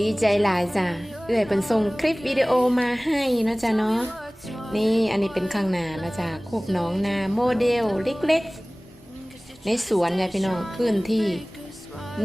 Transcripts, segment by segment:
ดีใจหลายจ้ะเอื่อยเป็นส่งคลิปวิดีโอมาให้นะจ๊ะเนาะนี่อันนี้เป็นข้างหน้านะจ๊ะคกหน้องนาโมเดลเล็กๆ ในสวนเนี่ยพี่น้องพื้นที่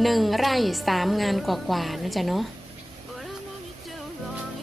หนึ่งไร่สามงานกว่าๆนะจ๊ะเนาะ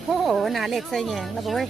โอ้โหหนาเล็กใส่แหงแล้วเว้ย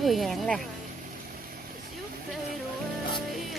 อุ้ยแหงแหละ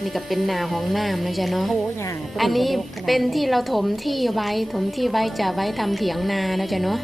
นี่ก็เป็นนาของน้ำนะจ๊ะเนาะ โอ้หยางอันนี้เป็นที่เราถมที่ไว้ถมที่ไว้จะไว้ทำเถียงนานะจ๊ะเนาะ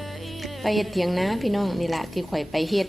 ไปเฮ็ดเถียงนาพี่น้องนี่แหละที่ข่อยไปเฮ็ด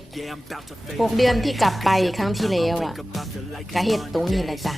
หกเดือนที่กลับไปครั้งที่แล้วอะก็เฮ็ดตรงนี้แหละจ้ะ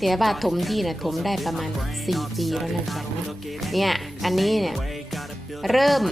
แต่ว่าถมที่น่ะถมได้ประมาณ 4 ปีแล้วนะจ๊ะเนาะเนี่ยอันนี้เนี่ยเริ่ม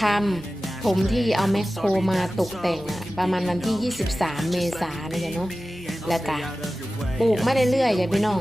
ทำถมที่เอาแมคโครมาตกแต่งอะประมาณวันที่ 23 เมษายนนะจ๊ะเนาะ แล้วก็ปลูกไม่ได้เรื่อยๆจ้ะพี่น้อง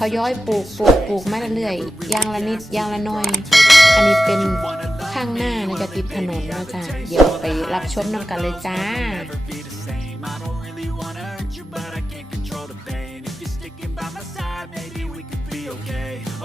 ทยอยปลูกปลูกปลูกมาเรื่อยๆอย่างละนิดอย่างละน้อย อันนี้เป็นข้างหน้านะจะติดถนนนะจ๊ะเดี๋ยวไปรับชมน้ำกันเลยจ้า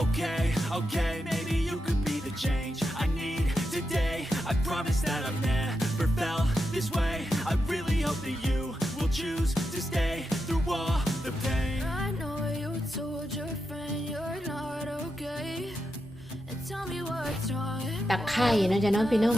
Okay, okay, ไคร่นะจ๊ะน้องพี่น้อง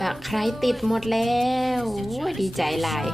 ตะไคร้ติดหมดแล้วดีใจหลาย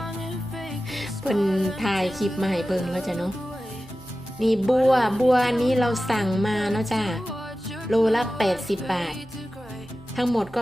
เพิ่นถ่ายคลิปมาให้เบิ่งแล้วจ้ะเนาะนี่บัวบัวนี้เราสั่งมาเนาะจ้ะโลละ80 บาท ทั้งหมดก็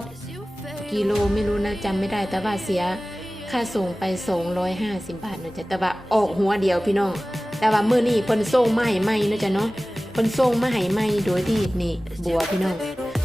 กิโลไม่รู้นะจำไม่ได้ แต่ว่าเสียค่าส่งไป 250 บาทเนาะจ๊ะแต่ว่าออกหัวเดียวพี่น้องแต่ว่ามื้อนี้เพิ่นส่งมาให้ใหม่เนาะจ๊ะเนาะเพิ่นส่งมาให้ใหม่โดยที่นี่บัวพี่น้อง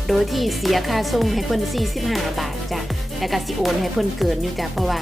โดยที่เสียค่าส่งให้เพิ่น45 บาทจ้ะแล้วก็สิโอนให้เพิ่นเกินอยู่จ้ะเพราะว่า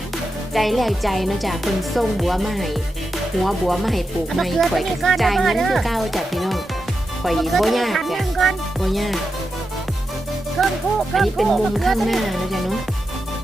ใจแรกใจเนาะจ้ะเพิ่นส่งบัวมาให้หัวบัวมาให้ปลูกใหม่ข่อยก็สิจ่ายเงินคือเก่าจ้ะพี่น้องข่อยเกิบ่นยากพันหจ้ะนึ่งก่อนบ่ยากเครื่องคู่เคอันรื่องนี้เป็นคู่มุมข้างหน้านะจ๊ะเนาะ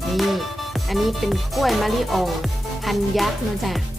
นี่ อันนี้เป็นกล้วยมะลิอ่องพันยักษ์เนาะจ้ะนี่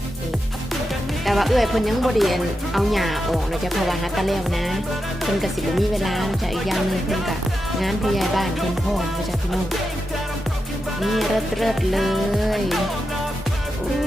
แต่ว่าเอื้อยเพิ่นยังบ่ได้อันเอาหญ้าออกนะจ๊ะเพราะว่าหาตะแล้วนะเพิ่นก็สิบ่มีเวลาเนาจ้ะอีกอย่างนึงเพิ่นก็งานผู้ใหญ่บ้านเพิ่นพร้อมนะจ๊ะพี่น้องนี่เริดๆเลยอู้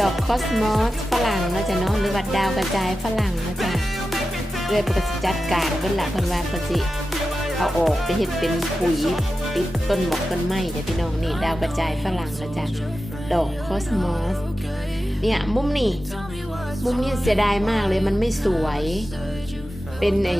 ดอกคอสมอสฝรั่งเนาะจ้ะเนาะหรือว่าดาวกระจายฝรั่งนะจ้ะเอื้อยเพิ่นก็สิจัดการเพิ่นละเพิ่นว่าเพิ่นสิเอาออกไปเห็ดเป็นปุ๋ยติดต้นหมอกต้นไม้จ้ะพี่น้องนี่ดาวกระจายฝรั่งนะจ๊ะดอกคอสมอสเนี่ยมุมนี่ มุมนี้เสียดายมากเลยมันไม่สวย เป็นไอ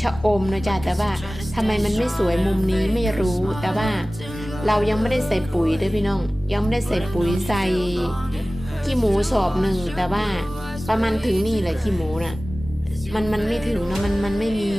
ชะอมนะจ๊ะแต่ว่าทำไมมันไม่สวยมุมนี้ไม่รู้แต่ว่า เรายังไม่ได้ใส่ปุ๋ยด้วยพี่น้อง ยังไม่ได้ใส่ปุ๋ยใส่ขี้หมูสอบหนึ่งแต่ว่าประมาณถึงนี่แหละขี้หมูน่ะ มันมันไม่ถึงนะมันมันไม่มี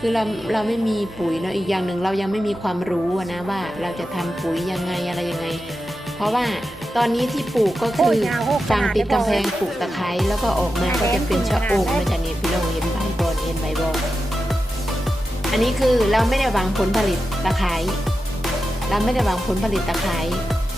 คือเราเราไม่มีปุ๋ยเนาะอีกอย่างหนึ่งเรายังไม่มีความรู้นะว่าเราจะทำปุ๋ยยังไงอะไรยังไง เพราะว่าตอนนี้ที่ปลูกก็คือฝั่งติดกำแพงปลูกตะไคร้แล้วก็ออกมาก็จะเป็นชะอมนะจ๊ะนี่พี่น้องเห็นใบบอลเห็นใบบอลอันนี้คือเราไม่ได้หวังผลผลิตตะไคร้เราไม่ได้หวังผลผลิตตะไคร้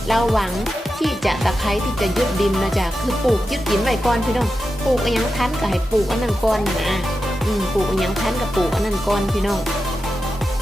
เราหวังที่จะตะไคร้ที่จะยึดดินนะจ๊ะคือปลูกยึดดินไว้ก่อนพี่น้องปลูกอนยังทันก็ให้ปลูกอันนั้นก่อนนะอืมปลูกอิหยังทันกับปลูกอันนั้นก่อนพี่น้อง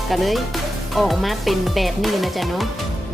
ก็เลยออกมาเป็นแบบนี้นะจ๊ะเนาะ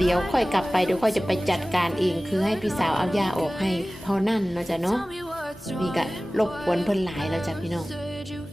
เดี๋ยวค่อยกลับไปเดี๋ยวค่อยจะไปจัดการเอง คือให้พี่สาวเอายาออกให้เท่านั้นนะจ๊ะเนาะ tell me what's นี่ก็รบกวนเพิ่นหลายแล้วจ้ะพี่น้อง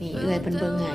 นี่เอื้อยเพิ่นเบิ่งให้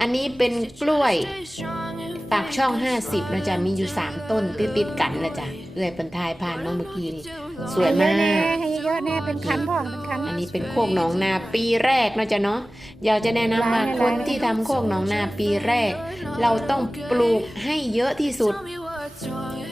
อันนี้เป็นกล้วย stay strong and ปากช่อง 50นะจ๊ะมีอยู่ 3 ต้นติดติดๆกันนะจ๊ะเอื้อยเพิ่นทายผ่านมาเมื่อกี้นี่สวยให้มาเยอะแน่กให้เยอะแน่เป็นคันพ่อเป็นคันอันนี้เป็นโคกหนองนาปีแรกเนาะจ๊ะเนาะอยากจะแนะนำว่าคนที่ทำโคกหนองนาปีแรก เราต้องปลูกให้เยอะที่สุด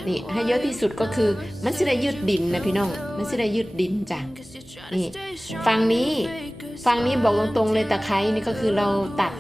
นี่ให้เยอะที่สุดก็คือ มันสิได้ยืดดินนะพี่น้อง มันสิได้ยืดดินจ้ะนี่ฝั่งนี้ฝั่งนี้บอกตรงๆเลยตะไคร้นี่ก็คือเราตัด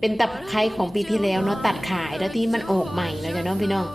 เป็นตะไคร้ของปีที่แล้วเนาะตัดขายแล้วที่มันออกใหม่แล้วจ้ะเนาะพี่น้อง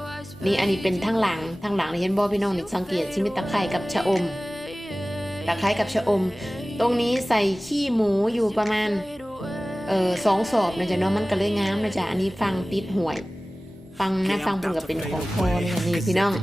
นี่อันนี้เป็นทั้งหลังทั้งหลังเห็นบ่พี่น้องนี่สังเกตชิมตะไคร้กับชะอมตะไคร้กับชะอม ตรงนี้ใส่ขี้หมูอยู่ประมาณเออสองสอบนะจ๊ะเนาะมันก็เลยงามนะจ๊ะอันนี้ฟังติดห่วย ฟังนะฟังเพิ่นกับเป็นของพ่อเลยนี่พี่น้อง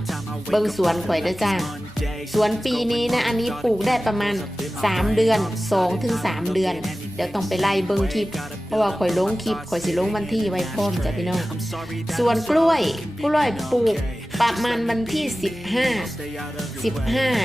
เบิ่งสวนข่อยเด้อจ้าสวนปีนี้นะอันนี้ปลูกได้ประมาณ 3 เดือน2ถึง3เดือน เดี๋ยวต้องไปไล่เบิ่งคลิป เพราะว่าข่อยลงคลิปข่อยสิลงวันที่ไว้พร้อมจ้ะพี่น้องส่วนกล้วยกล้วยปลูกประมาณวันที่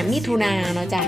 15 15 มิถุนาเนาะจ้ะ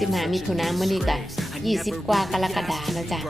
15มิถุนามื้อนี้ก็20กว่ากรกฎาเนาะจ้ะ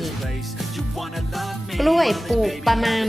นี่กล้วยปลูกประมาณ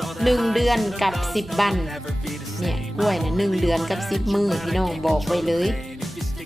1เดือนกับ10วันเนี่ยกล้วยนะ1เดือนกับ10มือพี่น้องบอกไว้เลย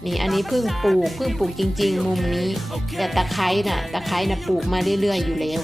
นี่อันนี้เพิ่งปลูกเพิ่งปลูกจริง ๆ มุมนี้ แต่ตะไคร้น่ะตะไคร้น่ะปลูกมาเรื่อยๆอยู่แล้ว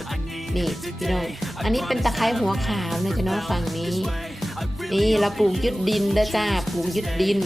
นี่พี่น้องอันนี้เป็นตะไคร้หัวขาวนะจ๊ะน้องฝั่งนี้ นี่เราปลูกยึดดินนะจ้าปลูกยึดดิน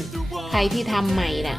ใครที่ทำใหม่น่ะ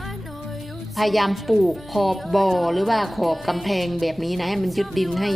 พยายามปลูกขอบบ่อหรือว่าขอบกำแพงแบบนี้นะให้มันยึดดินให้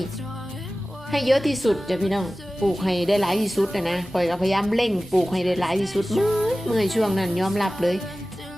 ให้เยอะที่สุดจ้ะพี่น้องปลูกให้ได้หลายที่สุดนะนะปล่อยก็พยายามเร่งปลูกให้ได้หลายที่สุดเมื่อยเมื่อยช่วงนั้นยอมรับเลย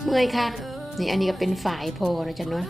เมื่อยคักนี่อันนี้ก็เป็นฝายพอนะจ๊ะเนาะ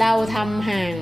เราทำห่าง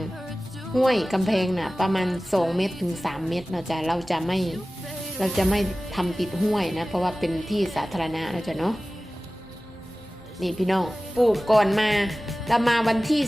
ห้วยกำแพงน่ะ ประมาณ 2 เมตรถึง 3 เมตรเนาะจ้ะเราจะไม่เราจะไม่ทำติดห้วยนะ เพราะว่าเป็นที่สาธารณะเนาะจ้ะเนาะ นี่พี่น้องปลูกก่อนมาเรามาวันที่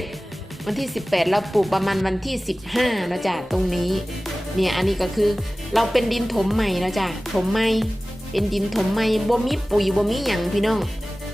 17 วันที่ 18 เราปลูกประมาณวันที่ 15เนาะจ้ะตรงนี้เนี่ยอันนี้ก็คือเราเป็นดินถมใหม่เนาะจ้ะถมใหม่เป็นดินถมใหม่บ่มีปุ๋ยบ่มีหยังพี่น้อง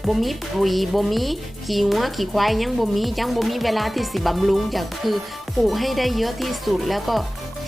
บ่มีปุ๋ยบ่มีขี้วัวขี้ควายยังบ่มียังบ่มีเวลาที่สิบำรุงจ้ะคือปลูกให้ได้เยอะที่สุดแล้วก็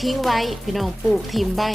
ทิ้งไว้พี่น้องปลูกทิมไว้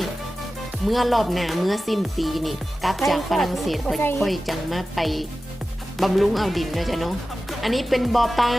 เมื่อรอบหนาเมื่อสิ้นปีนี่กลับจากฝรั่งเศสค่อยๆจังมาไป บำรุงเอาดินนะจ้ะเนาะอันนี้เป็นบ่อปลา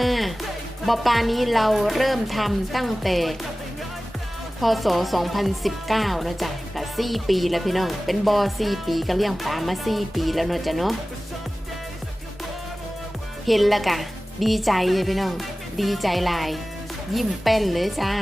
บ่อปลานี้เราเริ่มทำตั้งแต่พศ 2019นะจ๊ะกับ4ปีแล้วพี่น้อง เป็นบอ4ปีก็เลี้ยงปลามา4ปีแล้วเนาะจ๊ะเนาะ เห็นแล้วกะ ดีใจเลยพี่น้อง ดีใจลาย ยิ้มแป้นเลยจ้า